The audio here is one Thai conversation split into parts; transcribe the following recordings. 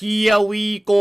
เฮียวีโก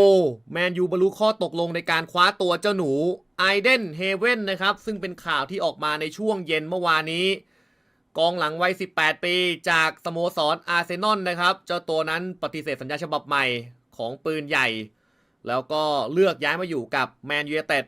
แมนยูบรรลุข้อตกลงในการคว้าตัวเจ้าหนูไอเดนเฮเว่นนะครับ ซึ่งเป็นข่าวที่ออกมาในช่วงเย็นเมื่อวานนี้ กองหลังวัย 18 ปี จากสโมสรอาร์เซนอลนะครับ เจ้าตัวนั้นปฏิเสธสัญญาฉบับใหม่ของปืนใหญ่ แล้วก็เลือกย้ายมาอยู่กับแมนยูเต็ด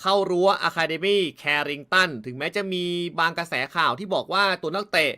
เข้ารั้วอะคาเดมี่แคริงตันถึงแม้จะมีบางกระแสข่าวที่บอกว่าตัวนักเตะ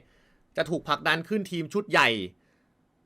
จะถูกผลักดันขึ้นทีมชุดใหญ่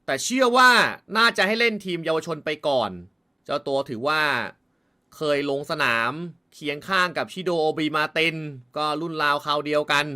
แต่เชื่อว่าน่าจะให้เล่นทีมเยาวชนไปก่อน เจ้าตัวถือว่าเคยลงสนามเคียงข้างกับชิโดโอบีมาเตนก็รุ่นราวคราวเดียวกัน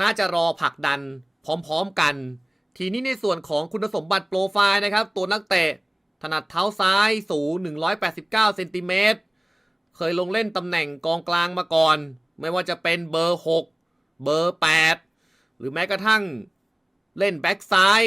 น่าจะรอผลักดันพร้อมๆกัน ทีนี้ในส่วนของคุณสมบัติโปรไฟล์นะครับ ตัวนักเตะถนัดเท้าซ้ายสูง 189 เซนติเมตร เคยลงเล่นตำแหน่งกองกลางมาก่อน ไม่ว่าจะเป็นเบอร์ 6 เบอร์ 8 หรือแม้กระทั่งเล่นแบ็กซ้าย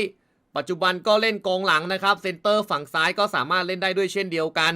ปัจจุบันก็เล่นกองหลังนะครับเซนเตอร์ฝั่งซ้ายก็สามารถเล่นได้ด้วยเช่นเดียวกัน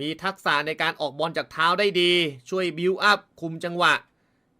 มีทักษะในการออกบอลจากเท้าได้ดี ช่วยบิวอัพคุมจังหวะ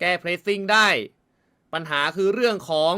แก้เพรสซิ่งได้ ปัญหาคือเรื่องของ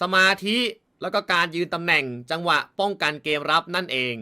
สมาธิแล้วก็การยืนตำแหน่งจังหวะป้องกันเกมรับนั่นเอง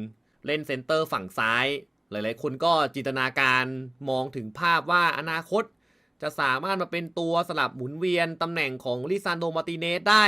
เล่นเซนเตอร์ฝั่งซ้าย หลายๆ คนก็จินตนาการมองถึงภาพว่าอนาคต จะสามารถมาเป็นตัวสลับหมุนเวียนตำแหน่งของลิซานโดมาร์ติเนสได้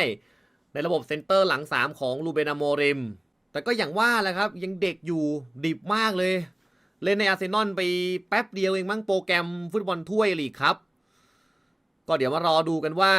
ในระบบเซนเตอร์หลัง 3 ของลูเบนาโมริม แต่ก็อย่างว่าแหละครับ ยังเด็กอยู่ดิบมากเลย เล่นในอาร์เซนอลไปแป๊บเดียวเองมั้งโปรแกรมฟุตบอลถ้วยลีกครับ ก็เดี๋ยวมารอดูกันว่า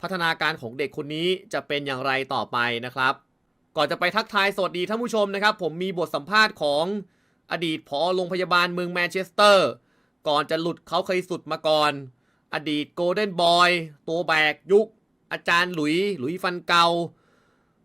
พัฒนาการของเด็กคนนี้จะเป็นอย่างไรต่อไปนะครับ ก่อนจะไปทักทายสวัสดีท่านผู้ชมนะครับ ผมมีบทสัมภาษณ์ของอดีตผอโรงพยาบาลเมืองแมนเชสเตอร์ ก่อนจะหลุดเขาเคยสุดมาก่อน อดีตโกลเด้นบอยตัวแบกยุค อาจารย์หลุยหลุยฟันเกา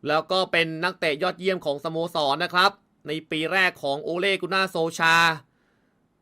แล้วก็เป็นนักเตะยอดเยี่ยมของสโมสรนะครับ ในปีแรกของโอเลกุน่าโซชา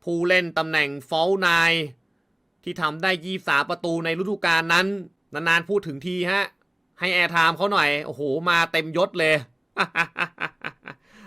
ผู้เล่นตำแหน่งฟอลนายที่ทำได้ยี่สาประตูในฤดูกาลนั้น นานๆพูดถึงทีฮะ ให้แอร์ไทม์เขาหน่อย โอ้โห มาเต็มยศเลย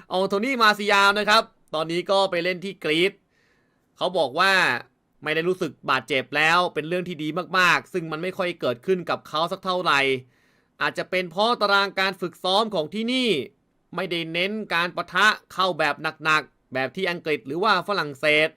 เอาโทนี่มาซิยาวนะครับ ตอนนี้ก็ไปเล่นที่กรีซเขาบอกว่า ไม่ได้รู้สึกบาดเจ็บแล้วเป็นเรื่องที่ดีมากๆ ซึ่งมันไม่ค่อยเกิดขึ้นกับเขาสักเท่าไหร่ อาจจะเป็นเพราะตารางการฝึกซ้อมของที่นี่ ไม่ได้เน้นการประทะเข้าแบบหนักๆ แบบที่อังกฤษหรือว่าฝรั่งเศส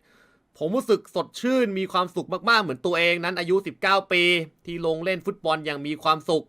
ผมรู้สึกสดชื่นมีความสุขมากๆ เหมือนตัวเองนั้นอายุ 19 ปี ที่ลงเล่นฟุตบอลอย่างมีความสุข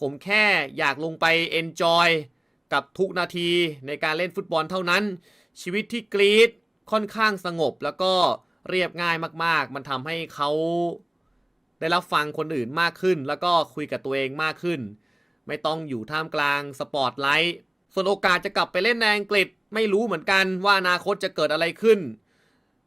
ผมแค่อยากลงไปเอนจอยกับทุกนาทีในการเล่นฟุตบอลเท่านั้น ชีวิตที่กรีดค่อนข้างสงบแล้วก็ เรียบง่ายมาก ๆ มันทำให้เขาได้รับฟังคนอื่นมากขึ้น แล้วก็คุยกับตัวเองมากขึ้น ไม่ต้องอยู่ท่ามกลางสปอตไลท์ส่วนโอกาสจะกลับไปเล่นในอังกฤษไม่รู้เหมือนกันว่าอนาคตจะเกิดอะไรขึ้น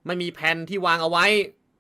ไม่มีแผนที่วางเอาไว้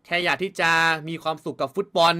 แค่อยากที่จะมีความสุขกับฟุตบอล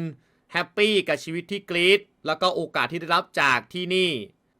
แฮปปี้กับชีวิตที่กรีดแล้วก็โอกาสที่ได้รับจากที่นี่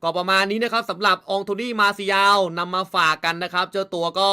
ก็ประมาณนี้นะครับสำหรับองโทนี่มาซิยาวนำมาฝากกันนะครับ เจ้าตัวก็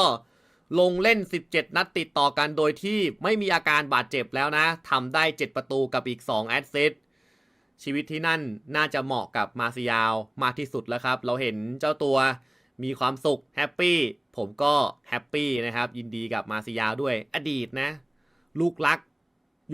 ลงเล่น 17 นัดติดต่อกันโดยที่ไม่มีอาการบาดเจ็บแล้วนะทำได้ 7 ประตูกับอีก 2 แอสซิสต์ชีวิตที่นั่นน่าจะเหมาะกับมาซิยาวมากที่สุดแล้วครับ เราเห็นเจ้าตัวมีความสุขแฮปปี้ผมก็แฮปปี้นะครับ ยินดีกับมาซิยาวด้วยอดีตนะ ลูกรัก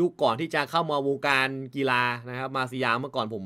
ยุคก่อนที่จะเข้ามาวงการกีฬานะครับ มาซิยาวเมื่อก่อนผม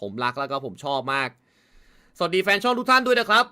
ผมรักแล้วก็ผมชอบมาก สวัสดีแฟนช่องทุกท่านด้วยนะครับ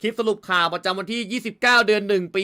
คลิปสรุปข่าวประจำวันที่ 29 เดือน 1 ปี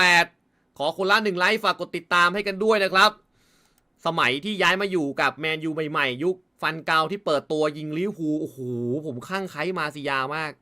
2568 ขอคนละหนึ่งไลค์ฝากกดติดตามให้กันด้วยนะครับ สมัยที่ย้ายมาอยู่กับแมนยูใหม่ๆ ยุคฟันเกาที่เปิดตัวยิงลิ้วหูโอ้โหผมข้างไคล้มาซิยามาก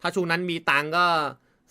ถ้าช่วงนั้นมีตังก็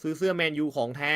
ซื้อเสื้อแมนยูของแท้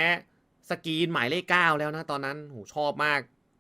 สกรีนหมายเลขเก้าแล้วนะตอนนั้นโหชอบมาก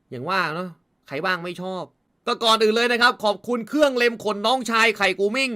อย่างว่าเนาะใครบ้างไม่ชอบ ก็ก่อนอื่นเลยนะครับ ขอบคุณเครื่องเล็มขนน้องชายไข่กูมิ่ง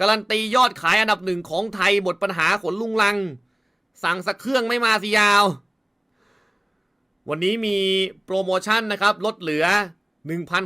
การันตียอดขายอันดับหนึ่งของไทยหมดปัญหาขนลุงลัง สั่งสักเครื่องไม่มาสิยาว วันนี้มีโปรโมชั่นนะครับ ลดเหลือ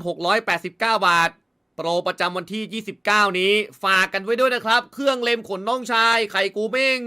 1,689 บาท โปรประจำวันที่ 29 นี้ ฝากกันไว้ด้วยนะครับ เครื่องเล็มขนน้องชาย ไข่กูเม้ง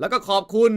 แล้วก็ขอบคุณ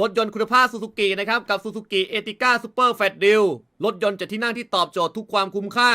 รถยนต์คุณภาพซูซูกินะครับ กับซูซูกิเอติก้าซูเปอร์แฟตดิลรถยนต์จัดที่นั่งที่ตอบโจทย์ทุกความคุ้มค่า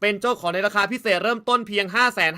เป็นเจ้าของในราคาพิเศษเริ่มต้นเพียง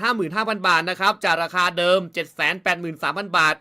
555,000 บาทนะครับจากราคาเดิม 783,000 บาท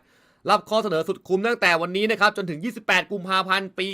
รับข้อเสนอสุดคุ้มตั้งแต่วันนี้นะครับจนถึง 28 กุมภาพันธ์ ปี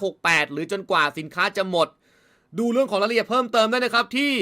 2568 หรือจนกว่าสินค้าจะหมด ดูเรื่องของรายละเอียดเพิ่มเติมได้นะครับที่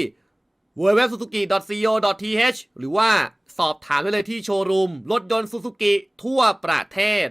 w w w s u z u k i c o t h หรือว่าสอบถามได้เลยที่โชว์รูม รถยนต์ซูซูกิทั่วประเทศ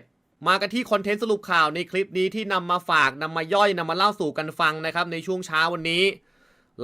มากันที่คอนเทนต์สรุปข่าวในคลิปนี้ที่นำมาฝากนำมาย่อยนำมาเล่าสู่กันฟังนะครับในช่วงเช้าวันนี้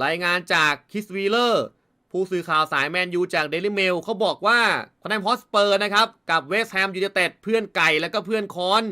รายงานจากคิสวีเลอร์ผู้สื่อข่าวสายแมนยูจากเดลิเมลเขาบอกว่าคอนแทนพอสเปอร์นะครับ กับเวสต์แฮมยูไนเต็ดเพื่อนไก่และก็เพื่อนคอน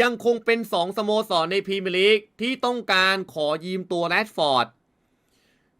ยังคงเป็น 2 สโมสรในพรีเมียร์ลีกที่ต้องการขอยืมตัวแรดฟอร์ด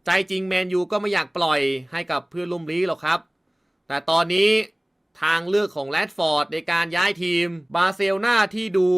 ใจจริงแมนยูก็ไม่อยากปล่อยให้กับเพื่อนร่วมลีกหรอกครับ แต่ตอนนี้ทางเลือกของแรดฟอร์ดในการย้ายทีมบาร์เซโลนาที่ดู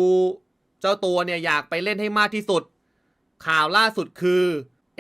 เจ้าตัวเนี่ยอยากไปเล่นให้มากที่สุด ข่าวล่าสุดคือ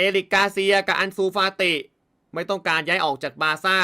เอริกกาเซียกับอันซูฟาติ ไม่ต้องการย้ายออกจากบาร์ซ่า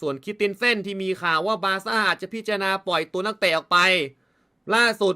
ส่วนคิตินเส้นที่มีข่าวว่าบาร์ซ่าอาจจะพิจารณาปล่อยตัวนักเตะออกไป ล่าสุด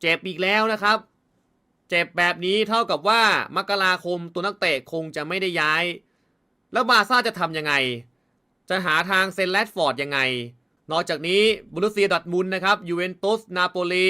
เจ็บอีกแล้วนะครับ เจ็บแบบนี้เท่ากับว่ามกราคมตัวนักเตะคงจะไม่ได้ย้าย แล้วบาร์ซ่าจะทำยังไง จะหาทางเซนแลดฟอร์ดยังไง นอกจากนี้บุรุเซียดอร์ทมุนนะครับยูเวนตุสนาโปลี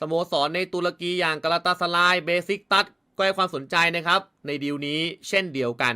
สโมสรในตุรกีอย่างกาลาตาสลายเบซิกตัส ก็ให้ความสนใจนะครับ ในดีลนี้เช่นเดียวกัน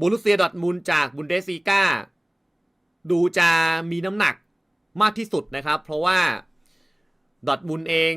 บุรุเซียดอทมุนด์จากบุนเดสซีกาดูจะมีน้ำหนักมากที่สุดนะครับ เพราะว่าดอทมุนเอง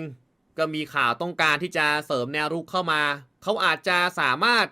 ก็มีข่าวต้องการที่จะเสริมแนวรุกเข้ามา เขาอาจจะสามารถ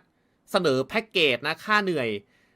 เสนอแพ็กเกจนะค่าเหนื่อย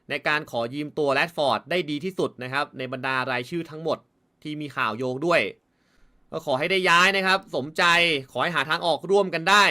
ในการขอยืมตัวแรดฟอร์ดได้ดีที่สุดนะครับ ในบรรดารายชื่อทั้งหมดที่มีข่าวโยงด้วย ก็ขอให้ได้ย้ายนะครับ สมใจขอให้หาทางออกร่วมกันได้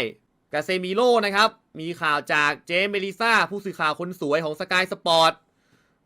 กาเซมิโลนะครับ มีข่าวจากเจมเมลิซาผู้สื่อข่าวคนสวยของสกายสปอร์ต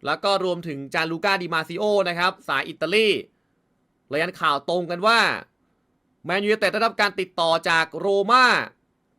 แล้วก็รวมถึงจานลูกาดิมาซิโอนะครับ สายอิตาลีรายงานข่าวตรงกันว่าแมนยูเต็ดได้รับการติดต่อจากโรม่า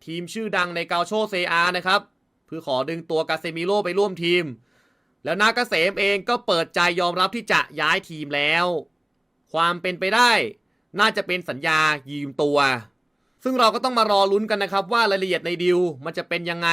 ทีมชื่อดังในเกาโชเซอานะครับ เพื่อขอดึงตัวกาเซมิโลไปร่วมทีม แล้วนาเกษมเองก็เปิดใจยอมรับที่จะย้ายทีมแล้ว ความเป็นไปได้ น่าจะเป็นสัญญายืมตัว ซึ่งเราก็ต้องมารอลุ้นกันนะครับว่ารายละเอียดในดิวมันจะเป็นยังไง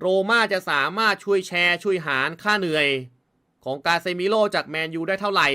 โรม่าจะสามารถช่วยแชร์ช่วยหารค่าเหนื่อย ของกาเซมิโลจากแมนยูได้เท่าไหร่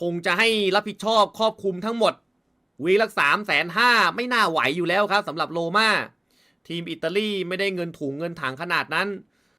คงจะให้รับผิดชอบครอบคลุมทั้งหมด วีละสามแสนห้าไม่น่าไหวอยู่แล้วครับสำหรับโรม่าทีมอิตาลีไม่ได้เงินถุงเงินถังขนาดนั้น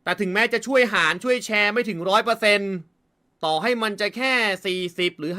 แต่ถึงแม้จะช่วยหารช่วยแชร์ไม่ถึงร้อยเปอร์เซ็นต่อให้มันจะแค่ 40 หรือ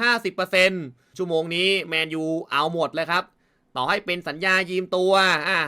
50%ชั่วโมงนี้แมนยูเอาหมดเลยครับ ต่อให้เป็นสัญญายืมตัวอะ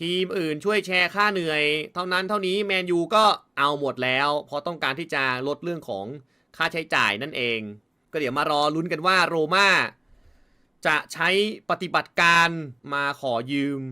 ทีมอื่นช่วยแชร์ค่าเหนื่อย เท่านั้นเท่านี้แมนยูก็เอาหมดแล้ว เพราะต้องการที่จะลดเรื่องของค่าใช้จ่ายนั่นเอง ก็เดี๋ยวมารอลุ้นกันว่าโรม่าจะใช้ปฏิบัติการมาขอยืมก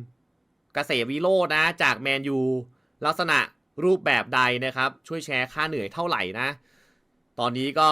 เกษวิโรจนะ จากแมนยูลักษณะรูปแบบใดนะครับ ช่วยแชร์ค่าเหนื่อยเท่าไหร่นะ ตอนนี้ก็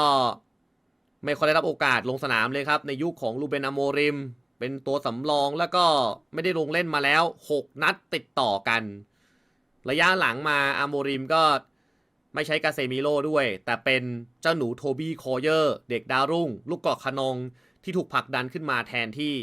ไม่ค่อยได้รับโอกาสลงสนามเลยครับ ในยุคของลูเบนอโมริม เป็นตัวสำรองแล้วก็ไม่ได้ลงเล่นมาแล้ว 6 นัดติดต่อกัน ระยะหลังมาอาโมริมก็ไม่ใช้กาเซมิโลด้วย แต่เป็นเจ้าหนูโทบี้คอเยอร์ เด็กดาวรุ่ง ลูกกาะขนองที่ถูกผลักดันขึ้นมาแทนที่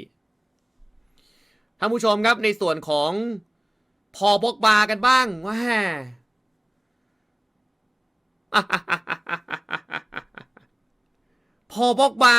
ท่านผู้ชมครับในส่วนของพอบอกบากันบ้างว่าพอบอกบา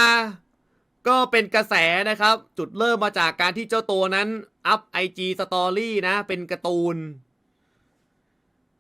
ก็เป็นกระแสนะครับ จุดเริ่มมาจากการที่เจ้าตัวนั้น อัพ IG Story นะ เป็นการ์ตูน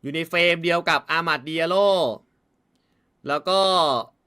อยู่ในเฟรมเดียวกับอามาดเดียโลแล้วก็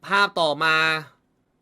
ภาพต่อมา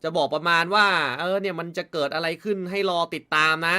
จะบอกประมาณว่า เออเนี่ยมันจะเกิดอะไรขึ้นให้รอติดตามนะ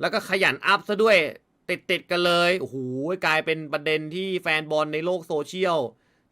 แล้วก็ขยันอัพซะด้วย ติดติดๆกันเลย โอ้โหกลายเป็นประเด็นที่แฟนบอลในโลกโซเชียล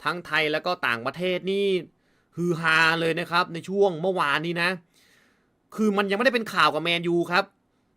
ทั้งไทยแล้วก็ต่างประเทศนี่ ฮือฮาเลยนะครับ ในช่วงเมื่อวานนี้นะ คือมันยังไม่ได้เป็นข่าวกับแมนยูครับ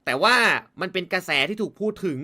แต่ว่ามันเป็นกระแสที่ถูกพูดถึง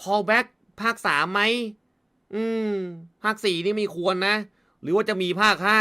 พอแบ็กภาคสามไหมอืม ภาคสี่นี่มีควรนะ หรือว่าจะมีภาคห้า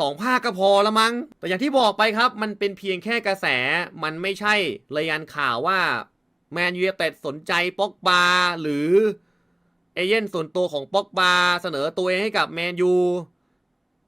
สองภาคก็พอละมั้ง แต่อย่างที่บอกไปครับ มันเป็นเพียงแค่กระแส มันไม่ใช่รายงานข่าวว่าแมนยูเต็ดสนใจป็อกบาหรือเอเย่นส่วนตัวของป็อกบาเสนอตัวเองให้กับแมนยู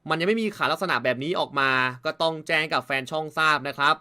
มันยังไม่มีข่าวลักษณะแบบนี้ออกมา ก็ต้องแจ้งกับแฟนช่องทราบนะครับ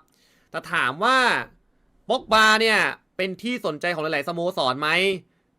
แต่ถามว่าป็อกบาเนี่ยเป็นที่สนใจของหลาย ๆ สโมสรไหม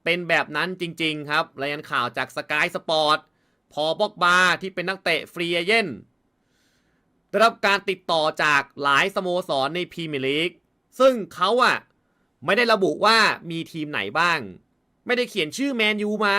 เป็นแบบนั้นจริง ๆ ครับ รายงานข่าวจากสกายสปอร์ตพอป็อกบาที่เป็นนักเตะฟรีเอเย่นได้รับการติดต่อจากหลายสโมสรในพรีเมียร์ลีก ซึ่งเขาอะไม่ได้ระบุว่ามีทีมไหนบ้าง ไม่ได้เขียนชื่อแมนยูมา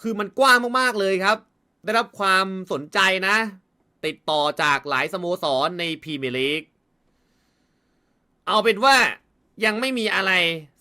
คือมันกว้างมาก ๆ เลยครับ ได้รับความสนใจนะ ติดต่อจากหลายสโมสรในพรีเมียร์ลีกเอาเป็นว่ายังไม่มีอะไร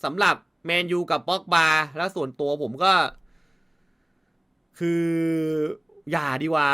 สำหรับแมนยูกับป็อกบาและส่วนตัวผมก็ คือ อย่าดีกว่า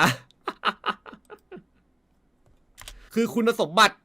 คือคุณสมบัติ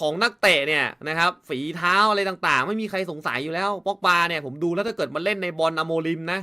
ของนักเตะเนี่ยนะครับ ฝีเท้าอะไรต่างๆ ไม่มีใครสงสัยอยู่แล้วป็อกบาเนี่ย ผมดูแล้วถ้าเกิดมาเล่นในบอลอโมริมนะ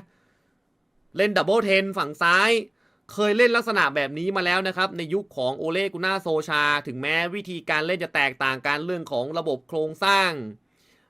เล่นดับเบิลเทนฝั่งซ้าย เคยเล่นลักษณะแบบนี้มาแล้วนะครับ ในยุคของโอเลกุน่าโซชา ถึงแม้วิธีการเล่นจะแตกต่างกันเรื่องของระบบโครงสร้าง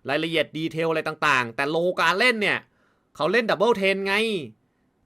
รายละเอียดดีเทลอะไรต่างๆ แต่โลการเล่นเนี่ย เขาเล่นดับเบิลเทนไง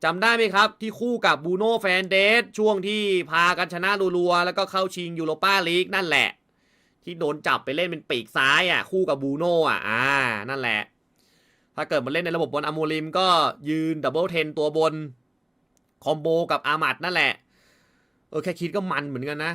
จำได้ไหมครับ ที่คู่กับบูโน่แฟนเดสช่วงที่พากันชนะรัวๆ แล้วก็เข้าชิงยูโรปาลีกนั่นแหละ ที่โดนจับไปเล่นเป็นปีกซ้ายอะคู่กับบูโน่อะอ่านั่นแหละ ถ้าเกิดมาเล่นในระบบบนอะโมริมก็ยืนดับเบิลเทนตัวบน คอมโบกับอามัดนั่นแหละ เออแค่คิดก็มันเหมือนกันนะ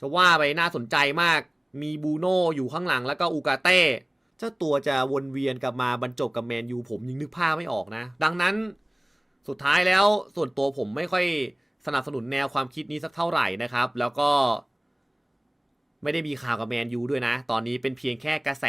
จะว่าไปน่าสนใจมาก มีบูโน่อยู่ข้างหลังแล้วก็อูกาเต้ เจ้าตัวจะวนเวียนกลับมาบรรจบกับแมนยูผมยังนึกภาพไม่ออกนะ ดังนั้นสุดท้ายแล้วส่วนตัวผมไม่ค่อยสนับสนุนแนวความคิดนี้สักเท่าไหร่นะครับ แล้วก็ไม่ได้มีข่าวกับแมนยูด้วยนะ ตอนนี้เป็นเพียงแค่กระแส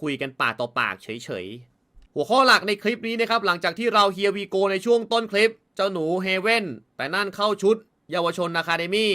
คุยกันปากต่อปากเฉยๆ หัวข้อหลักในคลิปนี้นะครับ หลังจากที่เราเฮียวีโกในช่วงต้นคลิป เจ้าหนูเฮเว่นแต่นั่นเข้าชุด เยาวชนอะคาเดมี่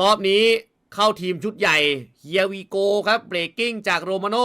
รอบนี้เข้าทีมชุดใหญ่เฮียวีโกครับเบรกกิ้งจากโรมาโน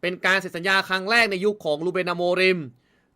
เป็นการเซ็นสัญญาครั้งแรกในยุคของลูเบนาโมริม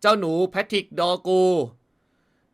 เจ้าหนูแพทริกดอกู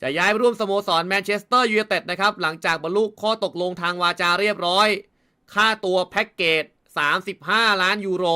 จะย้ายร่วมสโมสรแมนเชสเตอร์ยูไนเต็ดนะครับ หลังจากบรรลุข้อตกลงทางวาจาเรียบร้อย ค่าตัวแพ็กเกจ 35 ล้านยูโร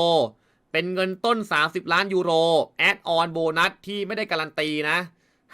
เป็นเงินต้น 30 ล้านยูโร แอดออนโบนัสที่ไม่ได้การันตีนะ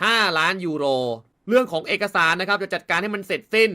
5 ล้านยูโร เรื่องของเอกสารนะครับจะจัดการให้มันเสร็จสิ้น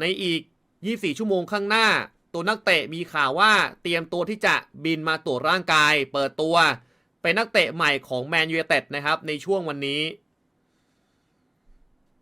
ในอีก 24 ชั่วโมงข้างหน้า ตัวนักเตะมีข่าวว่าเตรียมตัวที่จะบินมาตรวจร่างกาย เปิดตัว เป็นนักเตะใหม่ของแมนยูเต็ดนะครับในช่วงวันนี้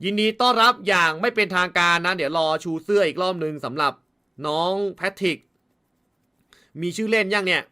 ยินดีต้อนรับอย่างไม่เป็นทางการนะ เดี๋ยวรอชูเสื้ออีกรอบหนึ่งสำหรับน้องแพทริก มีชื่อเล่นยังเนี่ย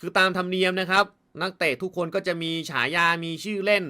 คือตามธรรมเนียมนะครับ นักเตะทุกคนก็จะมีฉายามีชื่อเล่น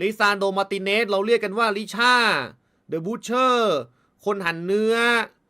ลิซานโดมาร์ติเนสเราเรียกกันว่าลิชาเดอะบูชเชอร์คนหั่นเนื้อ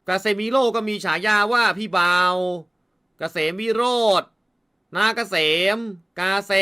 กาเซมิโลก็มีฉายาว่าพี่บาวกาเสมวิโรดนาเกษม กาเซ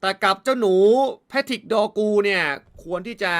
แต่กับเจ้าหนูแพทริกดอกูเนี่ย ควรที่จะ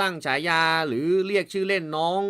ตั้งฉายาหรือเรียกชื่อเล่นน้อง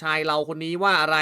ชายเราคนนี้ว่าอะไร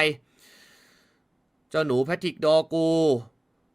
เจ้าหนูแพทริกดอกู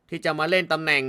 ที่จะมาเล่นตำแหน่ง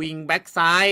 วิงแบ็กซ้าย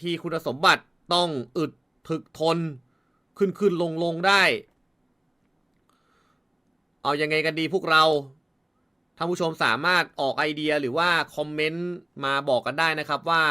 ที่คุณสมบัติ ต้องอึดถึกทน ขึ้นขึ้นลงลงได้ เอายังไงกันดีพวกเราท่านผู้ชมสามารถออกไอเดียหรือว่าคอมเมนต์มาบอกกันได้นะครับว่า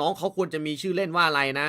น้องเขาควรจะมีชื่อเล่นว่าอะไรนะ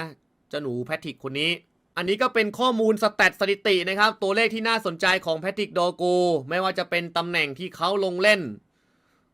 จ้าหนูแพทริกคนนี้ อันนี้ก็เป็นข้อมูลสแตทสถิตินะครับ ตัวเลขที่น่าสนใจของแพทริกโดโก ไม่ว่าจะเป็นตำแหน่งที่เขาลงเล่น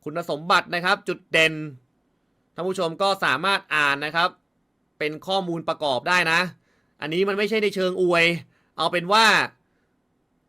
คุณสมบัตินะครับ จุดเด่นท่านผู้ชมก็สามารถอ่านนะครับ เป็นข้อมูลประกอบได้นะ อันนี้มันไม่ใช่ในเชิงอวย เอาเป็นว่า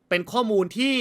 เป็นข้อมูลที่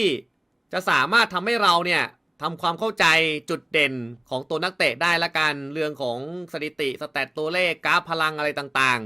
จะสามารถทำให้เราเนี่ยทำความเข้าใจจุดเด่นของตัวนักเตะได้ละกันเรื่องของสถิติสแตทตัวเลขกราฟพลังอะไรต่าง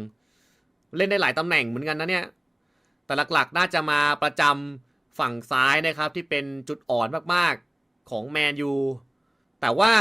ๆ เล่นได้หลายตำแหน่งเหมือนกันนะเนี่ยแต่หลักๆ น่าจะมาประจำฝั่งซ้ายนะครับที่เป็นจุดอ่อนมากๆของแมนยูแต่ว่า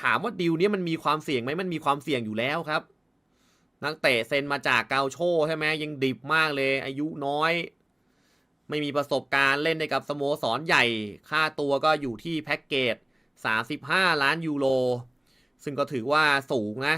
ถามว่าดิวนี้มันมีความเสี่ยงไหมมันมีความเสี่ยงอยู่แล้วครับ นักเตะเซ็นมาจากเกาโชใช่ไหมยังดิบมากเลย อายุน้อย ไม่มีประสบการณ์เล่นในกับสโมสรใหญ่ ค่าตัวก็อยู่ที่แพ็กเกจ 35 ล้านยูโรซึ่งก็ถือว่าสูงนะ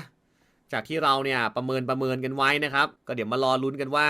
จากที่เราเนี่ยประเมินประเมินกันไว้นะครับ ก็เดี๋ยวมารอลุ้นกันว่า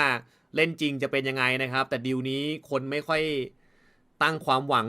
เล่นจริงจะเป็นยังไงนะครับ แต่ดีลนี้คนไม่ค่อยตั้งความหวัง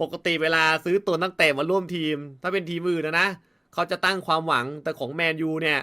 ปกติเวลาซื้อตัวนักเตะมาร่วมทีม ถ้าเป็นทีมอื่นนะนะ เขาจะตั้งความหวังแต่ของแมนยูเนี่ย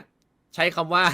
ใช้คำว่า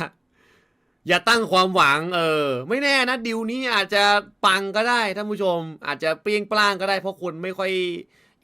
อย่าตั้งความหวัง เออ ไม่แน่นะดิวนี้อาจจะปังก็ได้ท่านผู้ชม อาจจะเปรี้ยงปร้างก็ได้เพราะคนไม่ค่อย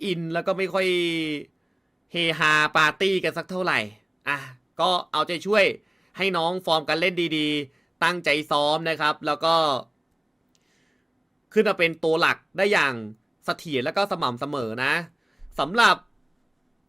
อินแล้วก็ไม่ค่อยเฮฮาปาร์ตี้กันสักเท่าไหร่ อะ ก็เอาใจช่วยให้น้องฟอร์มการเล่นดีๆ ตั้งใจซ้อมนะครับ แล้วก็ ขึ้นมาเป็นตัวหลักได้อย่างเสถียรและก็สม่ำเสมอนะสำหรับ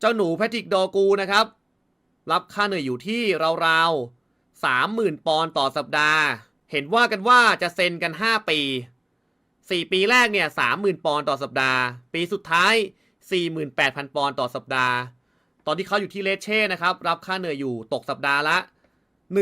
เจ้าหนูแพทริกดอกูนะครับ รับค่าเหนื่อยอยู่ที่ราวๆสามหมื่นปอนด์ต่อสัปดาห์ เห็นว่ากันว่าจะเซ็นกัน 5 ปี 4 ปีแรกเนี่ย30,000ปอนด์ต่อสัปดาห์ ปีสุดท้าย 48,000 ปอนด์ต่อสัปดาห์ ตอนที่เขาอยู่ที่เลเช่นะครับ รับค่าเหนื่อยอยู่ตกสัปดาห์ละ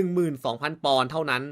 12,000 ปอนด์เท่านั้น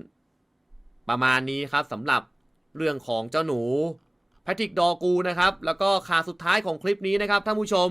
ประมาณนี้ครับสำหรับเรื่องของเจ้าหนูแพทริกดอกูนะครับ แล้วก็ข่าวสุดท้ายของคลิปนี้นะครับท่านผู้ชม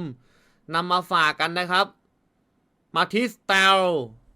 นำมาฝากกันนะครับ มาทิสเตล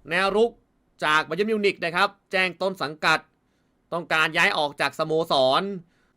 แนวรุกจากบาเยิร์มิวนิกนะครับ แจ้งต้นสังกัด ต้องการย้ายออกจากสโมสร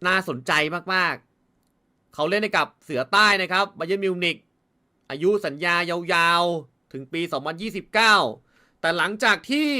น่าสนใจมากๆ เขาเล่นให้กับเสือใต้นะครับบาเยิร์มิวนิกอายุสัญญายาวๆ ถึงปี 2029 แต่หลังจากที่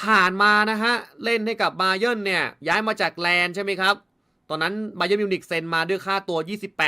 ผ่านมานะฮะ เล่นให้กับบาเยิร์นเนี่ย ย้ายมาจากแลนใช่ไหมครับ ตอนนั้นไบเยิร์มิวนิกเซ็นมาด้วยค่าตัว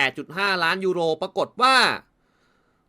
28.5 ล้านยูโร ปรากฏว่า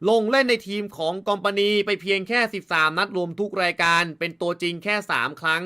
ลงเล่นในทีมของกอมปานีไปเพียงแค่ 13 นัดรวมทุกรายการ เป็นตัวจริงแค่ 3 ครั้ง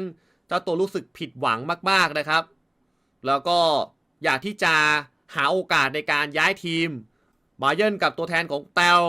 เจ้าตัวรู้สึกผิดหวังมาก ๆ นะครับ แล้วก็อยากที่จะหาโอกาสในการย้ายทีมบาเยิร์นกับตัวแทนของเตล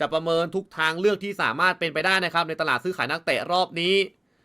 จะประเมินทุกทางเลือกที่สามารถเป็นไปได้นะครับ ในตลาดซื้อขายนักเตะรอบนี้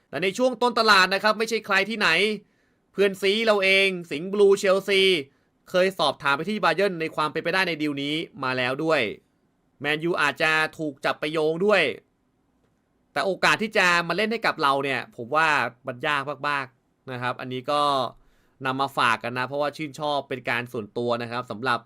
และในช่วงต้นตลาดนะครับ ไม่ใช่ใครที่ไหน พื่อนซีเราเอง สิงห์บลูเชลซี เคยสอบถามไปที่บาเยิร์นในความเป็นไปได้ในดีลนี้มาแล้วด้วย แมนยูอาจจะถูกจับไปโยงด้วย แต่โอกาสที่จะมาเล่นให้กับเราเนี่ย ผมว่ามันยากมากๆนะครับ อันนี้ก็นำมาฝากกันนะ เพราะว่าชื่นชอบเป็นการส่วนตัวนะครับสำหรับ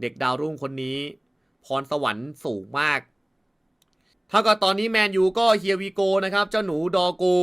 เด็กดาวรุ่งคนนี้ พรสวรรค์สูงมากถ้ากับตอนนี้แมนยูก็เฮียวีโกนะครับ เจ้าหนูดอกู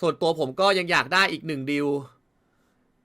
ส่วนตัวผมก็ยังอยากได้อีกหนึ่งดิว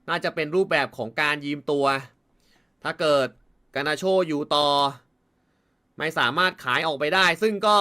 น่าจะเป็นรูปแบบของการยืมตัว ถ้าเกิดกานาโชอยู่ต่อ ไม่สามารถขายออกไปได้ ซึ่งก็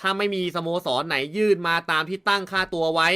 ถ้าไม่มีสโมสรไหนยื่นมาตามที่ตั้งค่าตัวไว้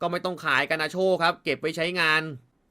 ก็ไม่ต้องขายกานาโชครับ เก็บไว้ใช้งาน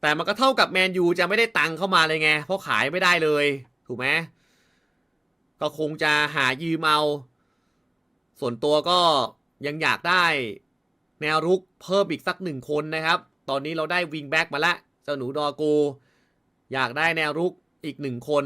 แต่มันก็เท่ากับแมนยูจะไม่ได้ตังค์เข้ามาเลยไง เพราะขายไม่ได้เลย ถูกไหมก็คงจะหายืมเอา ส่วนตัวก็ยังอยากได้ แนวรุกเพิ่มอีกสักหนึ่งคนนะครับ ตอนนี้เราได้วิงแบ็กมาละเจ้าหนูดอกู อยากได้แนวรุกอีกหนึ่งคน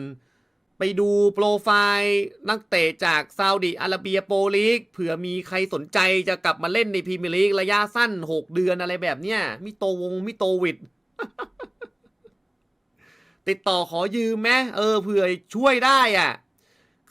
ไปดูโปรไฟล์นักเตะจากซาอุดิอาระเบียโปรลีกเผื่อมีใครสนใจจะกลับมาเล่นในพรีเมียร์ลีกระยะสั้น 6 เดือนอะไรแบบเนี้ยมิโตวงมิโตวิดติดต่อขอยืมไหมเออเผื่อช่วยได้อะ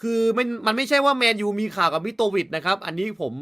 คือมันมันไม่ใช่ว่าแมนยูมีข่าวกับมิโตวิดนะครับ อันนี้ผม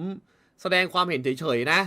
แสดงความเห็นเฉยๆนะ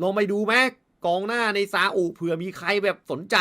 ลองไปดูไหมกองหน้าในซาอุเผื่อมีใครแบบสนใจ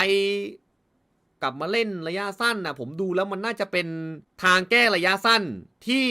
กลับมาเล่นระยะสั้นนะผมดูแล้วมันน่าจะเป็นทางแก้ระยะสั้นที่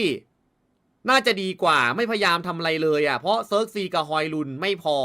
น่าจะดีกว่าไม่พยายามทำอะไรเลยอะ่ะเพราะเซิร์กซีกับฮอยลุนไม่พอ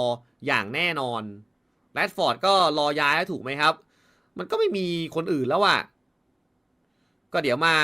อย่างแน่นอนแรดฟอร์ดก็รอย้ายถูกไหมครับ มันก็ไม่มีคนอื่นแล้วอะ่ะก็เดี๋ยวมา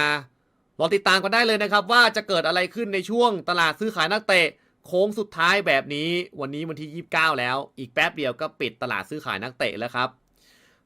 รอติดตามกันได้เลยนะครับ ว่าจะเกิดอะไรขึ้นในช่วงตลาดซื้อขายนักเตะ โค้งสุดท้ายแบบนี้วันนี้วันที่ 29 แล้ว อีกแป๊บเดียวก็ปิดตลาดซื้อขายนักเตะแล้วครับ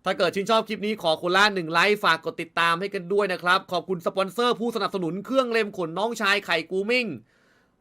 ถ้าเกิดชื่นชอบคลิปนี้ขอคนละหนึ่งไลค์ฝากกดติดตามให้กันด้วยนะครับ ขอบคุณสปอนเซอร์ผู้สนับสนุนเครื่องเล็มขนน้องชายไข่กูมิ่ง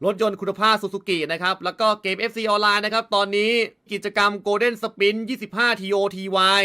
รถยนต์คุณภาพซูซูกินะครับ แล้วก็เกม FC ออนไลน์นะครับ ตอนนี้กิจกรรม Golden Spin 25 TOTY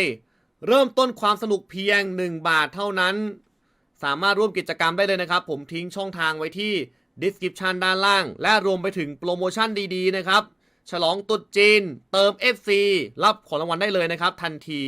เริ่มต้นความสนุกเพียง 1 บาทเท่านั้น สามารถร่วมกิจกรรมได้เลยนะครับ ผมทิ้งช่องทางไว้ที่ description ด้านล่าง และรวมไปถึงโปรโมชั่นดีๆนะครับ ฉลองตุดจีน เติม FC รับของรางวัลได้เลยนะครับ ทันที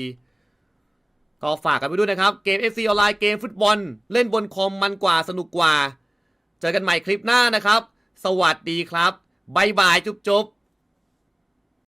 ก็ฝากกันไปด้วยนะครับ เกม FC ออนไลน์เกมฟุตบอล เล่นบนคอมมันกว่าสนุกกว่า เจอกันใหม่คลิปหน้านะครับ สวัสดีครับบายบายจุ๊บ